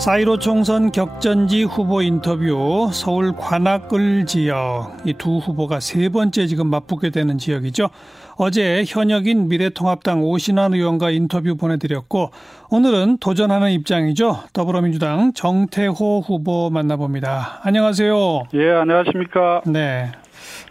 4.15 총선 격전지 후보 인터뷰 서울 관악을 지역 이 두 후보가 세 번째 지금 맞붙게 되는 지역이죠. 어제 현역인 미래통합당 오신환 의원과 인터뷰 보내드렸고 오늘은 도전하는 입장이죠. 더불어민주당 정태호 후보 만나봅니다. 안녕하세요. 예, 안녕하십니까. 네.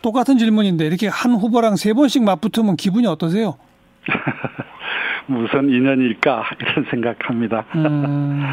똑같은 질문인데 이렇게 한 후보랑 세 번씩 맞붙으면 기분이 어떠세요? 무슨 인연일까 이런 생각합니다. 음,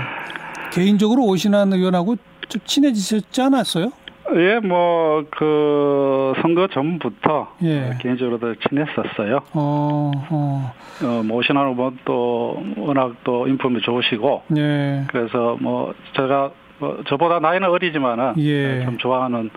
개인적으로 오신환 의원하고 좀 친해지셨지 않았어요? 예, 뭐, 그, 선거 전부터. 예. 개인적으로도 친했었어요. 어, 어. 어, 뭐, 오신환 후보 또, 워낙 또 인품이 좋으시고. 예. 그래서 뭐, 제가, 뭐 저보다 나이는 어리지만은. 예. 좀 좋아하는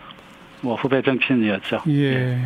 뭐, 후배 정치인이었죠. 예.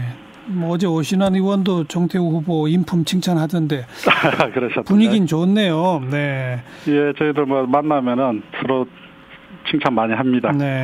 예. 뭐 어제 오신환 의원도 정태우 후보 인품 칭찬하던데 분위기는 좋네요. 네. 예, 저희들 뭐 만나면은 서로 칭찬 많이 합니다. 네.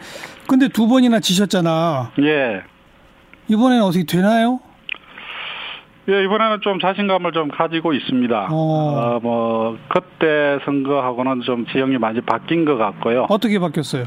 근데 두 번이나 지셨잖아. 예. 이번에는 어떻게 되나요? 예, 이번에는 좀 자신감을 좀 가지고 있습니다. 어. 어, 뭐, 그때 선거하고는 좀 지형이 많이 바뀐 것 같고요. 어떻게 바뀌었어요?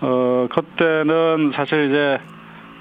어, 그때는 사실 이제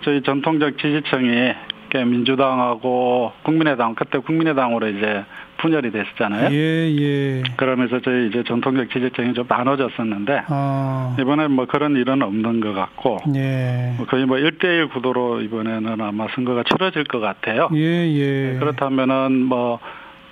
저희 전통적 지지층이 민주당하고 국민의당 그때 국민의당으로 이제 분열이 됐었잖아요. 예, 예. 그러면서 저희 이제 전통적 지지층이 좀 나눠졌었는데 아. 이번에 뭐 그런 일은 없는 것 같고 예. 뭐 거의 뭐 1대1 구도로 이번에는 아마 선거가 치러질 것 같아요. 예, 예. 네, 그렇다면은 뭐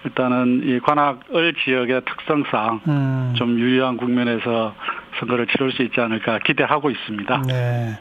일단은 이 관악을 지역의 특성상 음. 좀 유리한 국면에서 선거를 치를 수 있지 않을까 기대하고 있습니다. 네.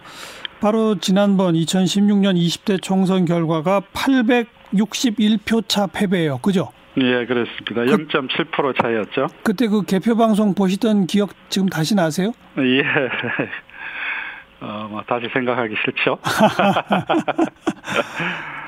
바로 지난번 2016년 20대 총선 결과가 861표 차 패배예요. 그죠? 예, 그렇습니다. 0.7% 그, 차이였죠. 그때 그 개표 방송 보시던 기억 지금 다시 나세요? 예. 어, 뭐 다시 생각하기 싫죠.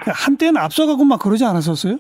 한때는 앞서가고 막 그러지 않았었어요?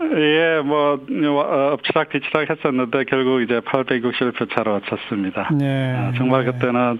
예, 뭐 어, 엎치락 뒤치락 했었는데 결국 이제 861표 차로 쳤습니다. 네. 아, 정말 네. 그때는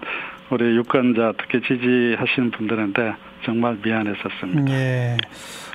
우리 유권자 특히 지지하시는 분들한테 정말 미안했었습니다. 예.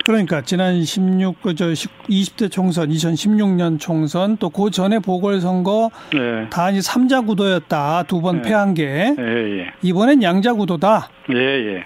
그러니까 지난 16, 그저 20대 총선, 2016년 총선 또 그 전에 보궐선거 예. 다 이제 3자 구도였다. 두번 예. 패한 게. 예, 예. 이번엔 양자 구도다. 예, 예.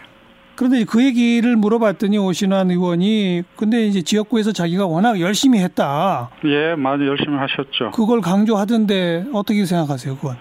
그런데 그 얘기를 물어봤더니 오신환 의원이 근데 이제 지역구에서 자기가 워낙 열심히 했다. 예, 많이 열심히 하셨죠. 그걸 강조하던데 어떻게 생각하세요, 그건?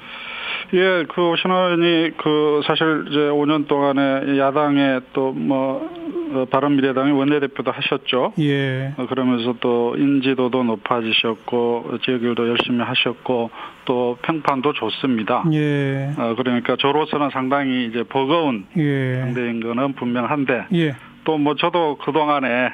예, 그 신원이 그 사실 이제 5년 동안에 야당에 또뭐 어, 바른미래당의 원내대표도 하셨죠. 예. 어, 그러면서 또 인지도도 높아지셨고 지역일도 열심히 하셨고 또 평판도 좋습니다. 예. 어, 그러니까 저로서는 상당히 이제 버거운 예. 상대인 거는 분명한데 예. 또뭐 저도 그 동안에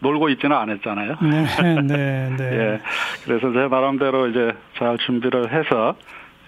놀고 있지는 않았잖아요. 네, 네, 네. 예. 그래서 제 나름대로 이제 잘 준비를 해서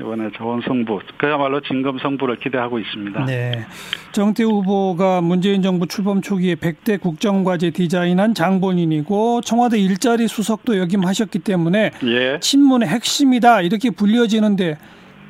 이번에 좋은 성부, 그야말로 진검 성부를 기대하고 있습니다. 네. 정태 후보가 문재인 정부 출범 초기에 100대 국정과제 디자인한 장본인이고 청와대 일자리 수석도 역임하셨기 때문에 예. 친문의 핵심이다 이렇게 불려지는데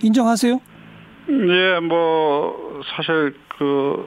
인정하세요? 예, 뭐 사실 그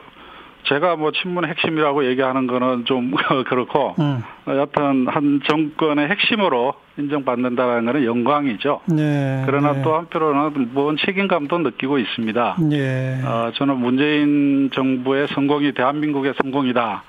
제가 뭐 친문의 핵심이라고 얘기하는 거는 좀 그렇고 음. 여하튼 한 정권의 핵심으로 인정받는다는 것은 영광이죠. 네, 그러나 네. 또 한편으로는 뭔 책임감도 느끼고 있습니다. 네. 어, 저는 문재인 정부의 성공이 대한민국의 성공이다.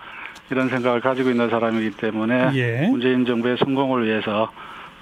이런 생각을 가지고 있는 사람이기 때문에 예. 문재인 정부의 성공을 위해서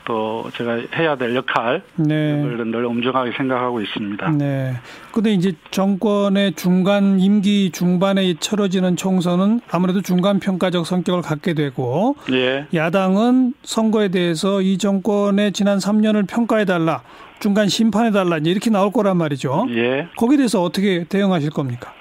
또 제가 해야 될 역할을 네. 늘 엄중하게 생각하고 있습니다. 네. 근데 이제 정권의 중간 임기 중반에 치러지는 총선은 아무래도 중간 평가적 성격을 갖게 되고 예. 야당은 선거에 대해서 이 정권의 지난 3년을 평가해 달라. 중간 심판해 달라. 이렇게 나올 거란 말이죠. 예. 거기에 대해서 어떻게 대응하실 겁니까?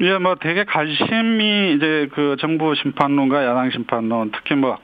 예, 뭐 되게 관심이 이제 그 정부 심판론과 야당 심판론 특히 뭐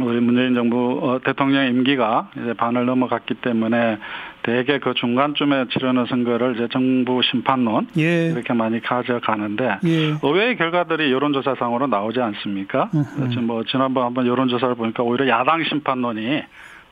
우리 문재인 정부 어, 대통령 임기가 이제 반을 넘어갔기 때문에 대개 그 중간쯤에 치르는 선거를 이제 정부 심판론 예. 이렇게 많이 가져가는데 예. 의외의 결과들이 여론조사상으로 나오지 않습니까? 지금 뭐 지난번 한번 여론조사를 보니까 오히려 야당 심판론이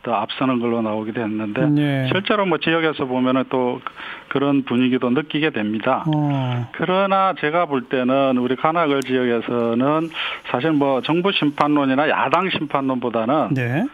더 앞서는 걸로 나오기도 했는데 네. 실제로 뭐 지역에서 보면은 또 그런 분위기도 느끼게 됩니다. 어. 그러나 제가 볼 때는 우리 카나글 지역에서는 사실 뭐 정부 심판론이나 야당 심판론보다는 네.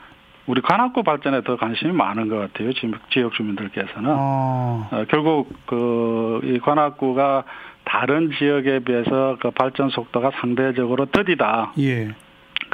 우리 관악구 발전에 더 관심이 많은 것 같아요. 지역 주민들께서는 어. 어, 결국 그이 관악구가 다른 지역에 비해서 그 발전 속도가 상대적으로 더디다. 예.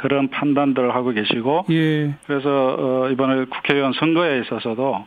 그런 판단들을 하고 계시고 예. 그래서 어, 이번에 국회의원 선거에 있어서도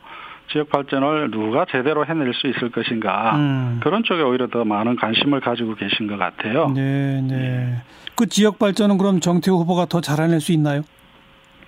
지역 발전을 누가 제대로 해낼 수 있을 것인가 음. 그런 쪽에 오히려 더 많은 관심을 가지고 계신 것 같아요. 네, 네. 그 지역 발전은 그럼 정태호 후보가 더 잘해낼 수 있나요?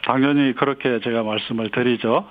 당연히 그렇게 제가 말씀을 드리죠.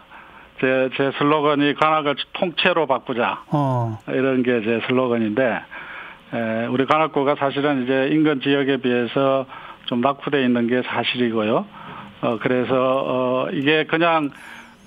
제, 제 슬로건이 관악을 통째로 바꾸자. 어. 이런 게 제 슬로건인데, 에, 우리 관악구가 사실은 이제 인근 지역에 비해서 좀 낙후돼 있는 게 사실이고요. 어, 그래서, 어, 이게 그냥,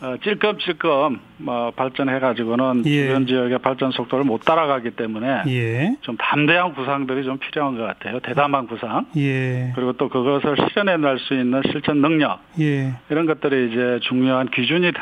어, 찔끔찔끔, 뭐, 발전해가지고는 예. 주변 지역의 발전 속도를 못 따라가기 때문에 예. 좀 담대한 구상들이 좀 필요한 것 같아요. 대담한 구상. 예. 그리고 또 그것을 실현해 낼 수 있는 실천 능력. 예. 이런 것들이 이제 중요한 기준이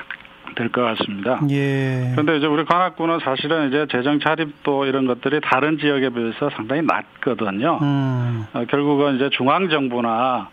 될 것 같습니다. 예. 그런데 이제 우리 관악구는 사실은 이제 재정 자립도 이런 것들이 다른 지역에 비해서 상당히 낮거든요. 음. 어, 결국은 이제 중앙 정부나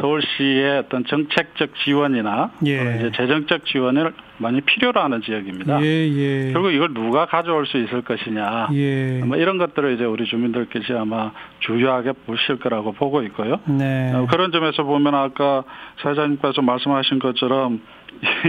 서울시의 어떤 정책적 지원이나 예. 이제 재정적 지원을 많이 필요로 하는 지역입니다. 예, 예. 결국 이걸 누가 가져올 수 있을 것이냐. 예. 뭐 이런 것들을 이제 우리 주민들께서 아마 중요하게 보실 거라고 보고 있고요. 네. 어, 그런 점에서 보면 아까 사장님께서 말씀하신 것처럼 이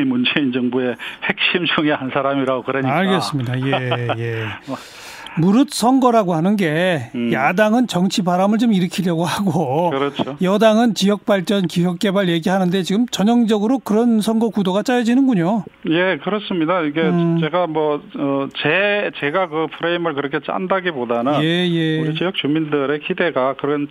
문재인 정부의 핵심 중에 한 사람이라고 그러니까 알겠습니다. 예, 예. 무릇 선거라고 하는 게 음. 야당은 정치 바람을 좀 일으키려고 하고 그렇죠. 여당은 지역 발전, 기업 개발 얘기하는데 지금 전형적으로 그런 선거 구도가 짜여지는군요. 예, 그렇습니다. 이게 음. 제가 뭐, 어, 제, 제가 그 프레임을 그렇게 짠다기보다는 예, 예. 우리 지역 주민들의 기대가 그런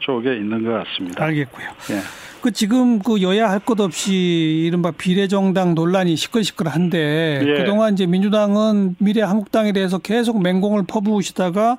쪽에 있는 것 같습니다. 알겠고요. 예. 그 지금 그 여야 할 것 없이 이른바 비례정당 논란이 시끌시끌한데 예. 그동안 이제 민주당은 미래 한국당에 대해서 계속 맹공을 퍼부으시다가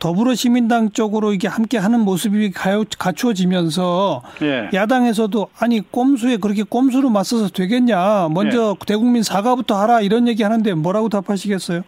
더불어시민당 쪽으로 이게 함께 하는 모습이 가요- 갖추어지면서 예. 야당에서도 아니 꼼수에 그렇게 꼼수로 맞서서 되겠냐 먼저 예. 대국민 사과부터 하라 이런 얘기 하는데 뭐라고 답하시겠어요?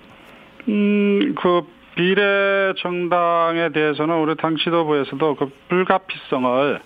음, 그 비례 정당에 대해서는 우리 당 지도부에서도 그 불가피성을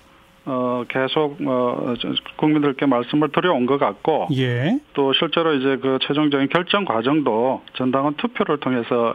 어, 계속 어, 저- 국민들께 말씀을 드려온 것 같고 예. 또 실제로 이제 그 최종적인 결정 과정도 전당은 투표를 통해서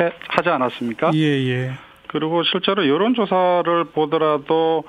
해, 하지 않았습니까? 예, 예. 그리고 실제로 여론조사를 보더라도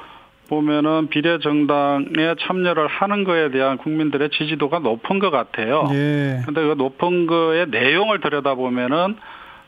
보면은 비례정당에 참여를 하는 거에 대한 국민들의 지지도가 높은 것 같아요. 예. 근데 그 높은 거의 내용을 들여다보면은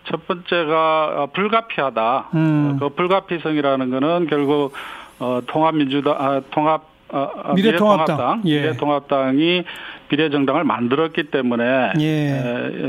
첫 번째가 어, 불가피하다. 음. 그 불가피성이라는 거는 결국 어, 통합민주당, 아, 통합 어, 어, 미래통합당. 미래통합당, 예. 미래통합당이 비례정당을 만들었기 때문에 예. 에,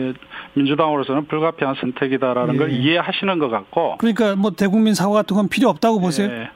에, 민주당으로서는 불가피한 선택이다라는 예. 걸 이해하시는 것 같고. 그러니까 뭐 대국민 사과 같은 건 필요 없다고 보세요. 예.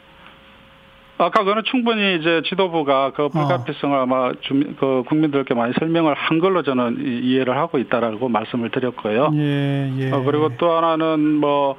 아까 그는 충분히 이제 지도부가 어. 그 불가피성을 아마 주민, 그 국민들께 많이 설명을 한 걸로 저는 이- 이해를 하고 있다라고 말씀을 드렸고요. 예, 예. 어, 그리고 또 하나는 뭐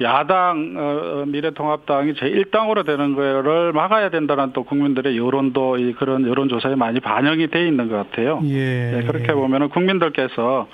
야당 어, 어, 미래통합당이 제1당으로 되는 거를 막아야 된다는 또 국민들의 여론도 이 그런 여론조사에 많이 반영이 돼 있는 것 같아요. 예. 네, 그렇게 보면은 국민들께서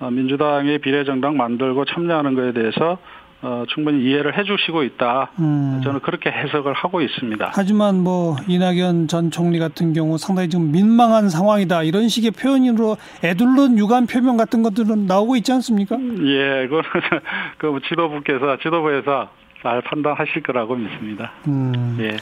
어, 민주당이 비례정당 만들고 참여하는 것에 대해서 어, 충분히 이해를 해주시고 있다. 음. 저는 그렇게 해석을 하고 있습니다. 하지만 뭐 이낙연 전 총리 같은 경우 상당히 좀 민망한 상황이다 이런 식의 표현으로 애둘른 유감 표명 같은 것들은 나오고 있지 않습니까? 예, 그거는 그 지도부께서 지도부에서 잘 판단하실 거라고 믿습니다. 음. 예.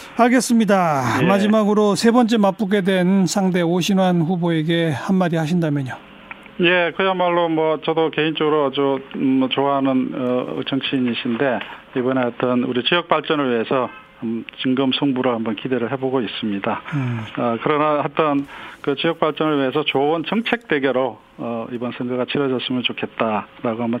알겠습니다. 예. 마지막으로 세 번째 맞붙게 된 상대 오신환 후보에게 한마디 하신다면요. 예, 그야말로 뭐 저도 개인적으로 아주 음, 뭐 좋아하는 어, 정치인이신데 이번에 어떤 우리 지역 발전을 위해서 음, 진검 승부를 한번 기대를 해보고 있습니다. 음. 어, 그러나 하여튼 그 지역 발전을 위해서 좋은 정책 대결로 어, 이번 선거가 치러졌으면 좋겠다라고 한번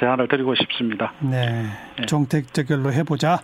제안을 드리고 싶습니다. 네. 예. 정택 대결로 해보자.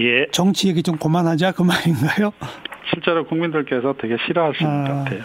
예. 정치 얘기 좀 그만하자 그 말인가요? 실제로 국민들께서 되게 싫어하시는 아. 것 같아요.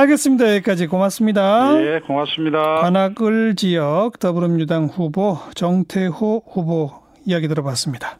알겠습니다. 여기까지 고맙습니다. 예, 고맙습니다. 관악을 지역 더불어민주당 후보 정태호 후보 이야기 들어봤습니다.